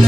อย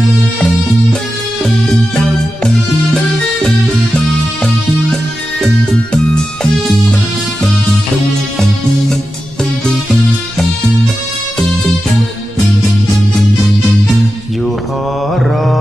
ู่หอรอ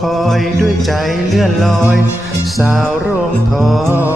คอยด้วยใจเลื่อนลอย สาวโรงทอผ้าแ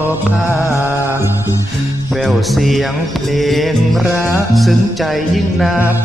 ววเสียงเพลงรักซึ้งใจยิ่งนัก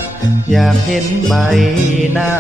อยากเห็นใบหน้า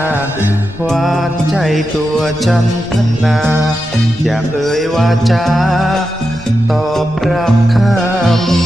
หวานใจตัวฉันพันนา อยากเอ่ยว่าจา ตอบรับค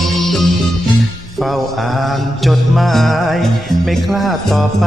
ำเฝ้าอ่านจดหมาย ไม่กล้าต่อไป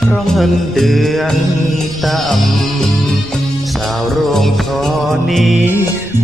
เพราะเงินเดือนต่ำ สาวโรงทอนี้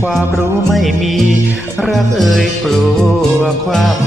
ความรู้ไม่มี รักเอ่ยกลัวความ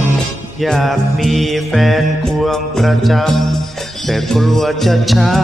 อยากมีแฟนควงประจำแต่กลัวจะช้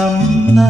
ำใน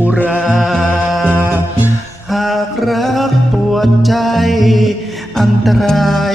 อุรา หากรักปวดใจ อันตราย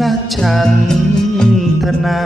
นะฉันธนา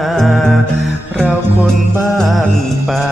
เราคนบ้านป่า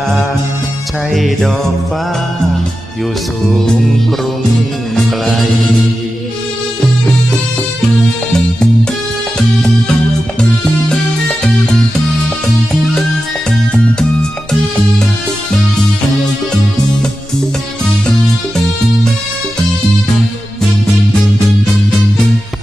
ใช่ดอกฟ้าอยู่สูงกรุงไกล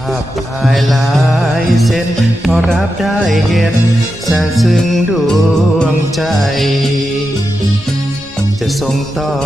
ภาพถ่ายหลายเส้นพอรับได้เห็นแสนซึ้งดวงใจ ส่งตอ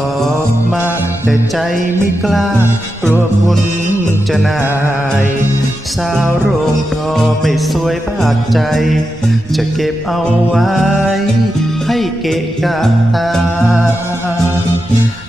บมา แต่ใจไม่กล้ากลัวคุณจะนาย สาวโรงทอไม่สวยบาดใจ จะเก็บเอาไว้ ให้เกะกะตา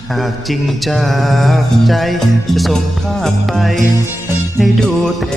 หากจริงจากใจจะส่งภาพไป ให้ดูแท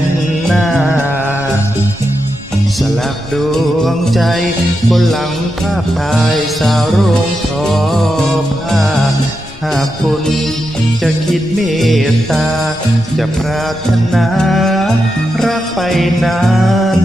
น ลักดวงใจ บนหลังภาพถ่ายสาวโรงทอผ้าหากคุณจะคิดเมตตา จะปรารถนา รักไปนาน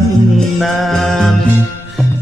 นาน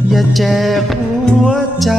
อย่าแจกหัวใจ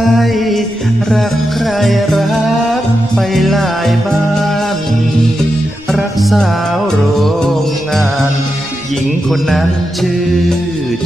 รักใครรักไปหลายบ้าน รักสาวโรงงาน หญิงคนนั้นชื่อ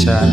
ฉัน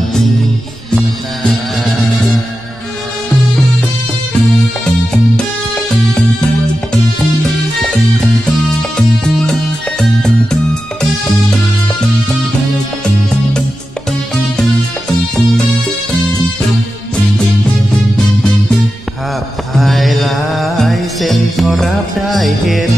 ภาพถ่ายลายเส้นพอรับได้เห็น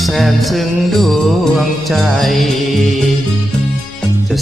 แสนซึ้งดวงใจ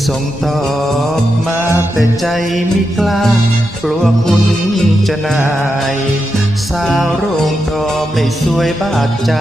ส่งตอบมาแต่ใจไม่กล้ากลัวคุณจะนาย สาวโรงทอไม่สวยบาดใจ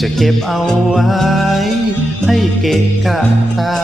จะเก็บเอาไว้ ให้เกะกะตา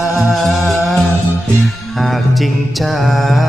หากจริงจา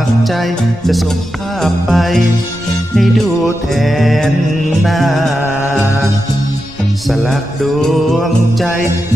กใจจะส่งภาพไป ให้ดูแทนหน้า สลักดวงใจ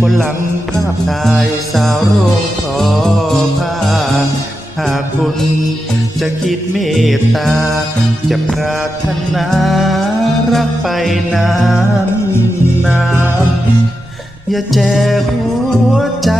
บนหลังภาพถ่ายสาวโรงทอผ้าหากคุณจะคิดเมตตา จะปรารถนารักไปนานนานอย่าแจกหัวใจ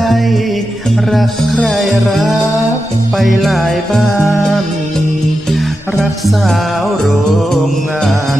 รักใครรักไปหลายบ้าน รักสาวโรงงาน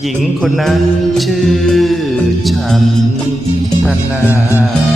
หญิงคนนั้นชื่อ ฉันธนา